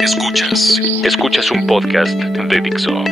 Escuchas. Escuchas un podcast de Dixo.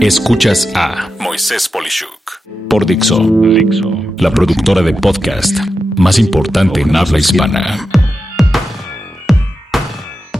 Escuchas a Moisés Polishuk. por Dixo, Dixo. la productora de podcast más importante en habla hispana.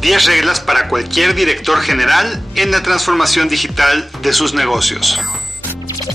10 reglas para cualquier director general en la transformación digital de sus negocios.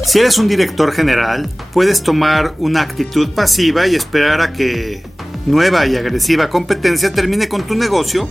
Si eres un director general, puedes tomar una actitud pasiva y esperar a que nueva y agresiva competencia termine con tu negocio,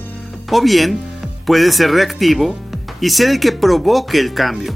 o bien puedes ser reactivo y ser el que provoque el cambio.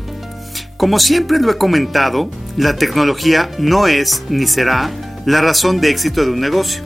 Como siempre lo he comentado, la tecnología no es ni será la razón de éxito de un negocio,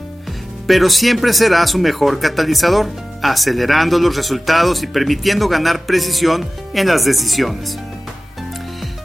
pero siempre será su mejor catalizador, acelerando los resultados y permitiendo ganar precisión en las decisiones.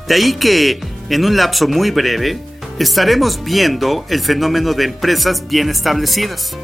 De ahí que, en un lapso muy breve, estaremos viendo el fenómeno de empresas bien establecidas,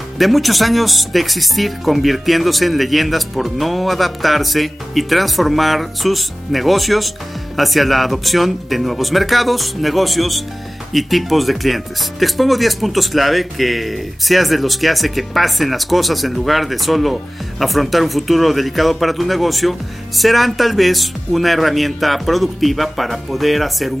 de muchos años de existir, convirtiéndose en leyendas por no adaptarse y transformar sus negocios hacia la adopción de nuevos mercados, negocios y tipos de clientes. Te expongo 10 puntos clave que seas de los que hace que pasen las cosas en lugar de solo afrontar un futuro delicado para tu negocio, serán tal vez una herramienta productiva para poder hacer un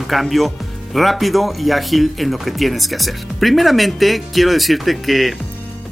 cambio rápido y ágil en lo que tienes que hacer. Primeramente, quiero decirte que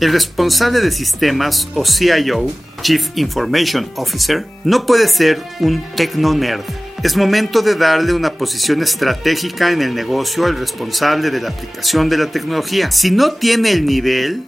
el responsable de sistemas o CIO, Chief Information Officer, no puede ser un techno nerd. Es momento de darle una posición estratégica en el negocio al responsable de la aplicación de la tecnología. Si no tiene el nivel,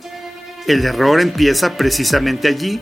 el error empieza precisamente allí,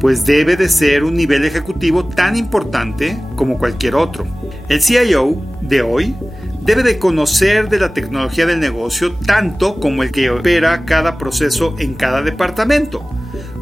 pues debe de ser un nivel ejecutivo tan importante como cualquier otro. El CIO de hoy debe de conocer de la tecnología del negocio tanto como el que opera cada proceso en cada departamento,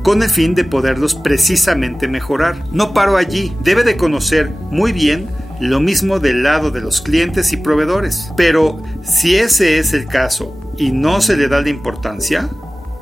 con el fin de poderlos precisamente mejorar. No paro allí, debe de conocer muy bien lo mismo del lado de los clientes y proveedores. Pero si ese es el caso y no se le da la importancia,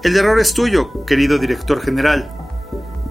el error es tuyo, querido director general.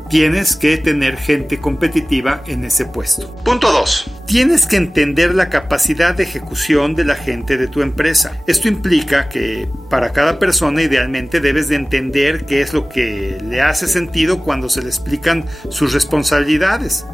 Tienes que tener gente competitiva en ese puesto. Punto 2. Tienes que entender la capacidad de ejecución de la gente de tu empresa. Esto implica que para cada persona idealmente debes de entender qué es lo que le hace sentido cuando se le explican sus responsabilidades,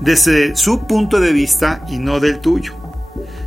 desde su punto de vista y no del tuyo.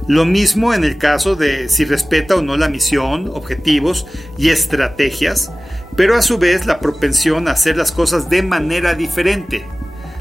Lo mismo en el caso de si respeta o no la misión, objetivos y estrategias, pero a su vez la propensión a hacer las cosas de manera diferente,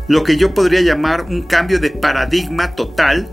lo que yo podría llamar un cambio de paradigma total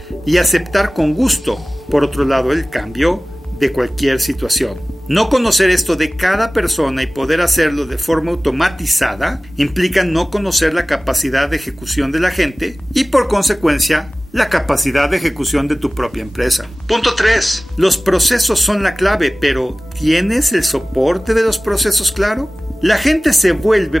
y aceptar con gusto, por otro lado, el cambio de cualquier situación. No conocer esto de cada persona y poder hacerlo de forma automatizada implica no conocer la capacidad de ejecución de la gente y por consecuencia la capacidad de ejecución de tu propia empresa. Punto 3. Los procesos son la clave, pero ¿tienes el soporte de los procesos claro? La gente se vuelve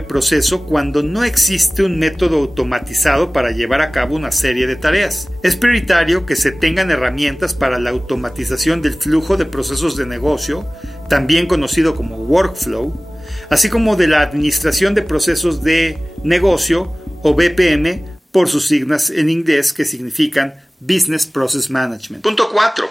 proceso cuando no existe un método automatizado para llevar a cabo una serie de tareas. Es prioritario que se tengan herramientas para la automatización del flujo de procesos de negocio, también conocido como workflow, así como de la administración de procesos de negocio o BPM por sus siglas en inglés que significan Business Process Management. Punto 4.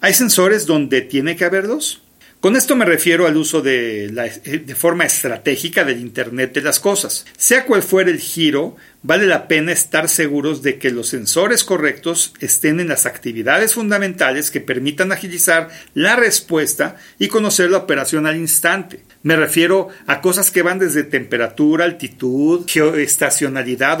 ¿Hay sensores donde tiene que haberlos? Con esto me refiero al uso de, la, de, forma estratégica del Internet de las Cosas. Sea cual fuera el giro, vale la pena estar seguros de que los sensores correctos estén en las actividades fundamentales que permitan agilizar la respuesta y conocer la operación al instante. Me refiero a cosas que van desde temperatura, altitud, geoestacionalidad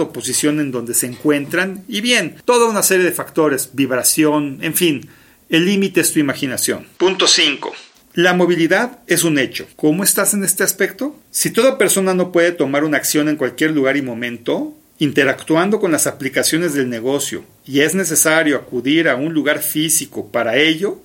o posición en donde se encuentran y bien, toda una serie de factores, vibración, en fin, el límite es tu imaginación. Punto 5. La movilidad es un hecho. ¿Cómo estás en este aspecto? Si toda persona no puede tomar una acción en cualquier lugar y momento, interactuando con las aplicaciones del negocio, y es necesario acudir a un lugar físico para ello,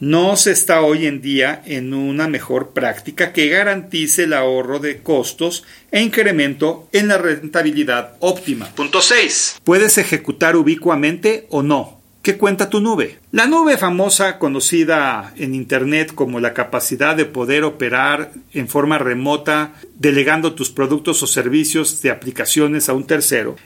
no se está hoy en día en una mejor práctica que garantice el ahorro de costos e incremento en la rentabilidad óptima. Punto 6. ¿Puedes ejecutar ubicuamente o no? ¿Qué cuenta tu nube? La nube famosa, conocida en Internet como la capacidad de poder operar en forma remota, delegando tus productos o servicios de aplicaciones a un tercero,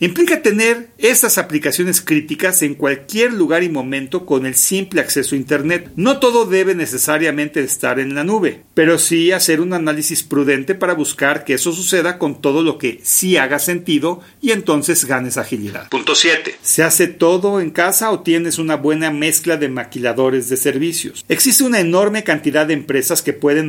implica tener estas aplicaciones críticas en cualquier lugar y momento con el simple acceso a Internet. No todo debe necesariamente estar en la nube, pero sí hacer un análisis prudente para buscar que eso suceda con todo lo que sí haga sentido y entonces ganes agilidad. Punto 7. ¿Se hace todo en casa o tienes una buena mezcla de maquiladores de servicios. Existe una enorme cantidad de empresas que pueden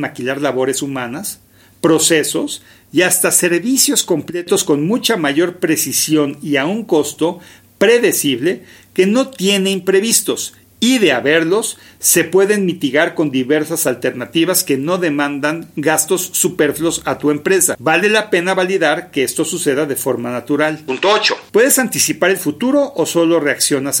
maquilar labores humanas, procesos y hasta servicios completos con mucha mayor precisión y a un costo predecible que no tiene imprevistos y de haberlos, se pueden mitigar con diversas alternativas que no demandan gastos superfluos a tu empresa. Vale la pena validar que esto suceda de forma natural. Punto 8. ¿Puedes anticipar el futuro o solo reaccionas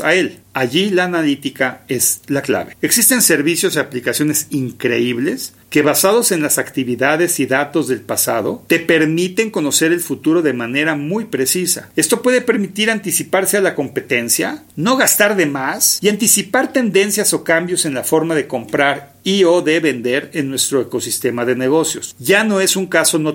a él? Allí la analítica es la clave. Existen servicios y aplicaciones increíbles que basados en las actividades y datos del pasado te permiten conocer el futuro de manera muy precisa. Esto puede permitir anticiparse a la competencia, no gastar de más y anticipar tendencias o cambios en la forma de comprar y o de vender en nuestro ecosistema de negocios. Ya no es un caso no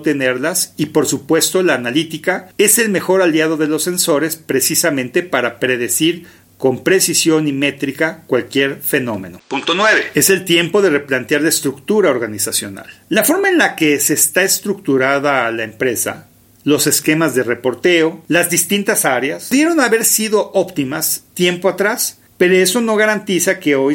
tenerlas y por supuesto la analítica es el mejor aliado de los sensores precisamente para predecir con precisión y métrica cualquier fenómeno. Punto 9. Es el tiempo de replantear la estructura organizacional. La forma en la que se está estructurada la empresa, los esquemas de reporteo, las distintas áreas, pudieron haber sido óptimas tiempo atrás, pero eso no garantiza que hoy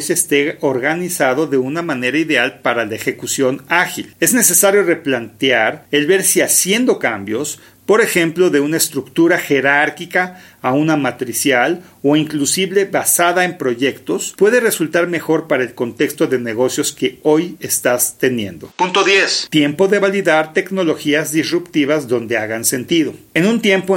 se esté organizado de una manera ideal para la ejecución ágil. Es necesario replantear el ver si haciendo cambios por ejemplo, de una estructura jerárquica a una matricial o inclusive basada en proyectos, puede resultar mejor para el contexto de negocios que hoy estás teniendo. Punto 10. Tiempo de validar tecnologías disruptivas donde hagan sentido. En un tiempo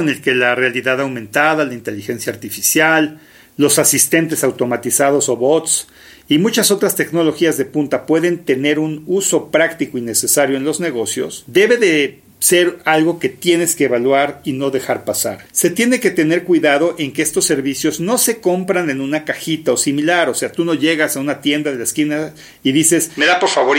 en el que la realidad aumentada, la inteligencia artificial, los asistentes automatizados o bots y muchas otras tecnologías de punta pueden tener un uso práctico y necesario en los negocios, debe de ser algo que tienes que evaluar y no dejar pasar. Se tiene que tener cuidado en que estos servicios no se compran en una cajita o similar, o sea, tú no llegas a una tienda de la esquina y dices, me da por favor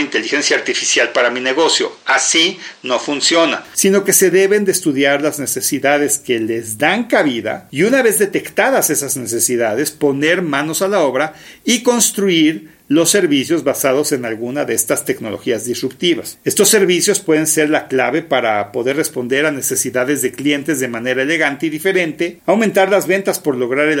inteligencia artificial para mi negocio. Así no funciona. Sino que se deben de estudiar las necesidades que les dan cabida y una vez detectadas esas necesidades, poner manos a la obra y construir los servicios basados en alguna de estas tecnologías disruptivas. Estos servicios pueden ser la clave para poder responder a necesidades de clientes de manera elegante y diferente, aumentar las ventas por lograr el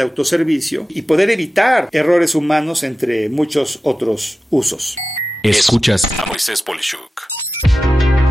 autoservicio y poder evitar errores humanos entre muchos otros usos. Escuchas a Moisés Polishuk.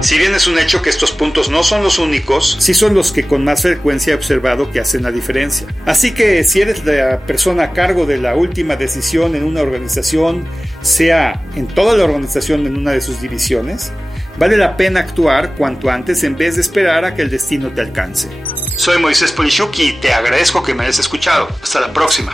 Si bien es un hecho que estos puntos no son los únicos, sí son los que con más frecuencia he observado que hacen la diferencia. Así que si eres la persona a cargo de la última decisión en una organización, sea en toda la organización en una de sus divisiones, vale la pena actuar cuanto antes en vez de esperar a que el destino te alcance. Soy Moisés Polishuk y te agradezco que me hayas escuchado. Hasta la próxima.